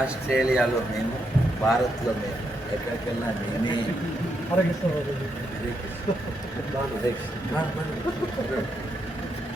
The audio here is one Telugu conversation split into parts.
ఆస్ట్రేలియాలో మేము భారత్లో మేము ఎక్కడికెళ్ళినా నేనే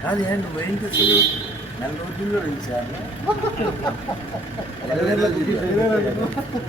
కాదు ఏంటి ఏంటి అసలు? నెల రోజుల్లో పిలిచాను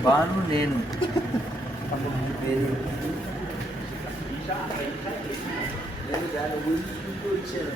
బాను నేను. నేను దాన్ని ఊహించుకుంటూ వచ్చాను.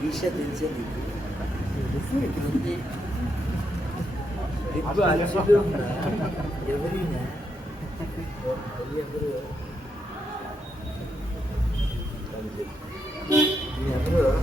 리샤 된세 그런데 입도 안 쓰려나 여름이네 여름으로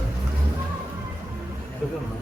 여름으로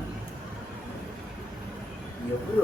여름으로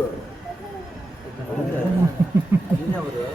여름으로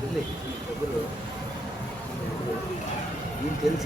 근데 여름으로 이 된세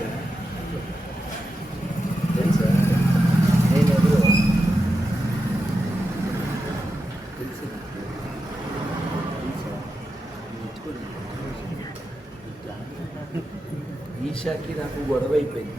ఈషాకి నాకు గొడవ అయిపోయింది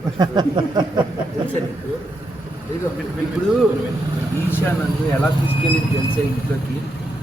తెలుసా నీకు? ఇప్పుడు ఈషా నన్ను ఎలా తీసుకెళ్ళింది తెలుసా ఇంట్లోకి?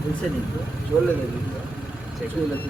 తెలుసా నీకు? చూడలేదు వీడియో? చూడలేదు.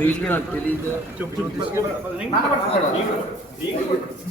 వీడియో నాకు తెలియదు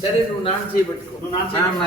సరే నువ్వు నాన్న చేయబెట్టుకో నాన్న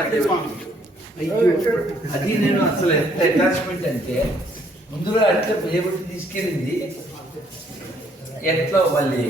అది నేను అసలు ఎంత అటాచ్మెంట్ అంటే ముందుగా అట్లా చేయబట్టి తీసుకెళ్ళింది. ఎట్లా మళ్ళీ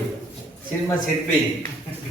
సినిమా సెరిపోయింది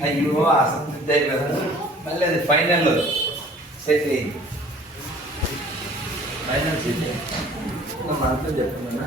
అయ్యో అసలు అయిపోయింది. మళ్ళీ అది ఫైనల్లో సెట్ అయింది ఫైనల్ సెట్ అయింది మనతో చెప్తున్నా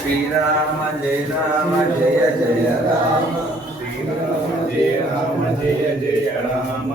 శ్రీరామ జయ రామ జయ జయ రామ. శ్రీరామ జయ రామ జయ జయ రామ.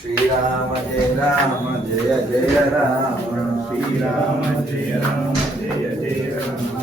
శ్రీరామ జయ రామ జయ జయ రామ. శ్రీరామ జయ రామ జయ జయ రామ.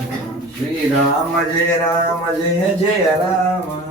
శ్రీరామ జయ రామ జయ జయ రామ. శ్రీరామ జయ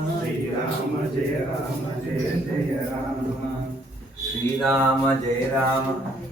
जय जय राम श्री राम जय राम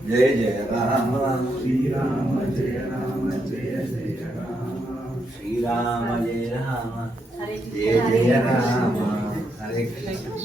जय जय राम श्री राम जय राम जय जय राम श्री राम जय राम जय जय राम हरे कृष्ण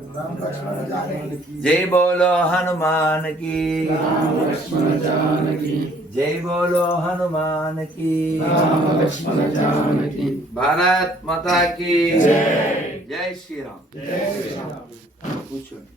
జై బోలో హనుమానకి. జై బోలో హనుమానకి. భారత్ మాతాకి. జై శ్రీరామ్. కూర్చోండి.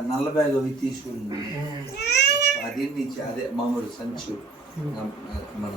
నల్ల బ్యాగ్ అవి తీసుకుని అది అదే మామూలు సంచు. మన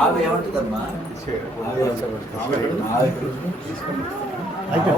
ఆవి ఏమంటుందమ్మా? అయితే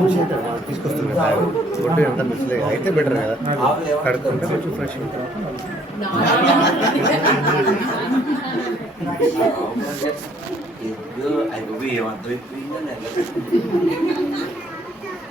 తీసుకొస్తుంది అయితే బెటర్ కదా. కడుతుంటే కొంచెం ఫ్రెష్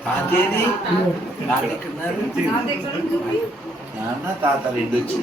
తాతేది నాన్న తాతలు రెండు వచ్చి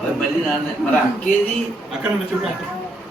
మరి మళ్ళీ నాన్న మరి అక్కేది? అక్కడ చూడండి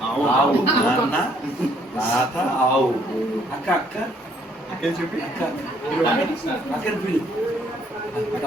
ఆవు. ఆవు. నాన్న. తాత ఆవు. అక్క అక్క. అక్కడ చూపి అక్క. అక్కడ పిలు. అక్క.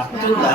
అత్తుందా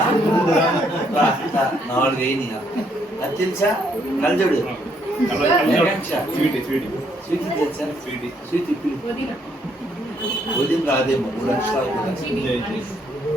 అత్త నాలుగు వేయని అది తెలుసా? కలజోడు స్వీటీ స్వీటీ. స్వీట్ తెలుసా? స్వీటీ. స్వీట్ పిలు. వదిన ఉదయం రాదేమో. మూడు అక్షరాలు చీటి.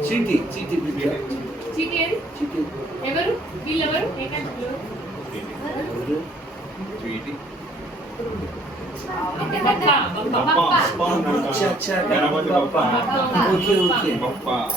చీటి చీటి ఎవరు? వీళ్ళెవరు?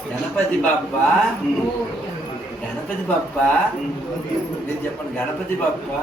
గణపతి బాబా గణపతి బాబా నేను చెప్పండి గణపతి బాబా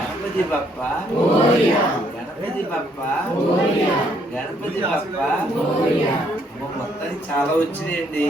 గణపతి బాబా గణపతి బాబా గణపతి బాబా మొత్తానికి చాలా వచ్చినాయండి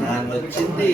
నాన్న వచ్చింది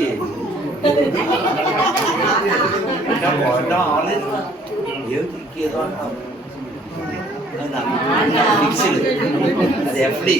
అది ఎఫ్డి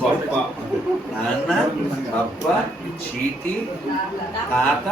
గొప్ప నాన్న అప్ప చీటి తాత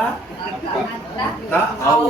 అత్త ఆవు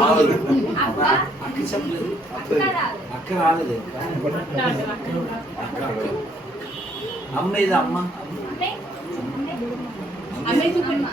ఆవులు అక్క చెప్పలేదు అక్క రాలేదు అక్క అమ్మ. ఇది అమ్మ అమ్మ.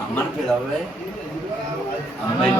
আমার পেলাবে అమ్మాయి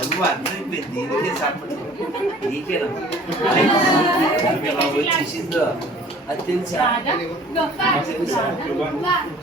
నువ్వు అందరికి దీనికే చెప్పడు నీకేనా ఎలా వచ్చేసిందో అది తెలుసా తెలుసా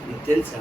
నీకు తెలుసా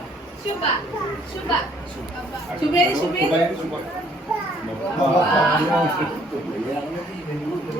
చూపేది చూపేది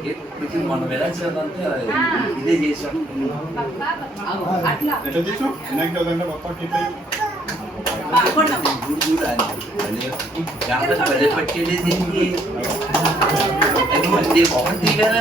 ఇప్పుడు మనం ఎలా చేయాలంటే ఇదే చేసాం. జాగ్రత్త పెట్టేది దీనికి మంది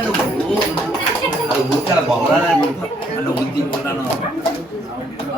నువ్వు అది ఊరికే అలా బొమ్మలా ఉద్ది కొన్నాను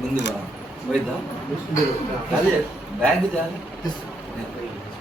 ముందు పోయిద్దాం. అదే బ్యాగ్ చేయాలి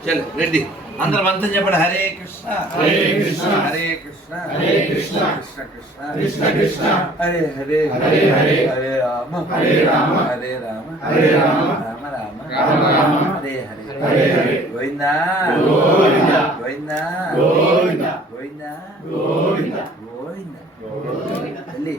చలో రెడ్డి అందరం అంతా చెప్పండి హరే కృష్ణ హరే కృష్ణ. హరే కృష్ణ హరే కృష్ణ. కృష్ణ కృష్ణ కృష్ణ కృష్ణ. హరే హరే హరే హరే. హరే రామ హరే రామ. హరే రామ హరే రామ. రామ రామ రామ రామ. హరే హరే హరే హరే. గోవిందా గోవిందా. గోవిందా గోవిందా. గోవిందా గోవిందా. గోవిందా తల్లి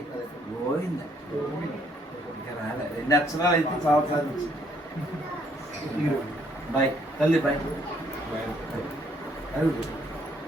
గోవిందా ఇంకా రాలే రెండు అక్షరాలు అయితే చాలా సాధించి బాయ్ తల్లి బాయ్ అడుగు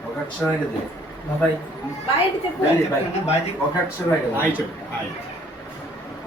ఒక అక్షరమే కదా నా బాయ్ ఒక అక్షరమే కదా హాయ్ చెప్పు. హాయ్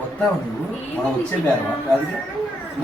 వస్తావు నువ్వు? మనం వచ్చే బేరమా కాదు.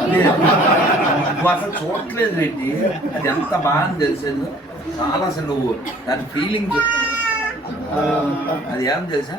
అదే. నువ్వు అసలు చూడట్లేదు రెడ్డి అది ఎంత బాగా తెలిసేది చాలా అసలు నువ్వు దాని ఫీలింగ్ అది ఏం తెలుసా?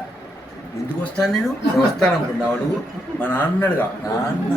ఎందుకు వస్తాను నేను? నేను వస్తాను అనుకున్నావు నువ్వు మా నాన్న అన్నాడుగా నాన్న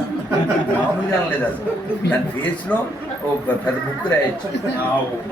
మామూలుగా లేదు అసలు. దాని ఫేస్లో ఓ పె- పెద్ద బుక్ రాయొచ్చు.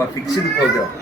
ఒక ఫిక్స్డ్ ప్రోగ్రామ్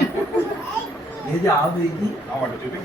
ఏది ఆవు ఏది?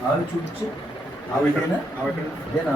ఆవు చూపించు. ఆవు ఇదేనా ఆవు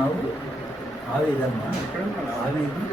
ఆవు. ఆవు ఏదమ్మా? ఆవు ఏది.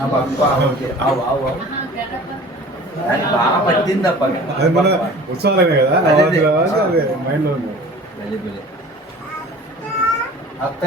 ఆవు ఆవు. ఆవు బాగా పట్టింది తప్ప ఉత్సవాలనే కదా? మైండ్లో అక్క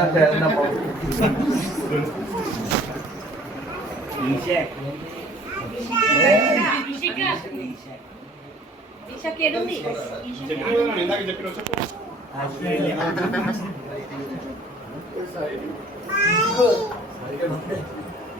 చెప్పిన?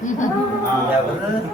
아. 야, 오늘.